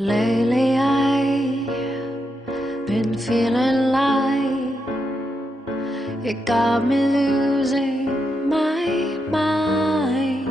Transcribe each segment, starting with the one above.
Lately I've been feeling like you got me losing my mind.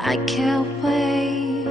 I can't wait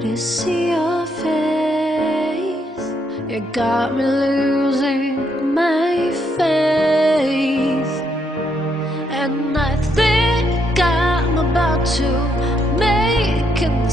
to see your face. You got me losing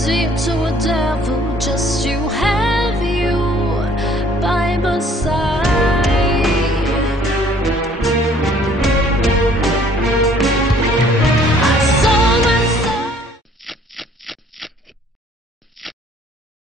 easy to a devil, just you.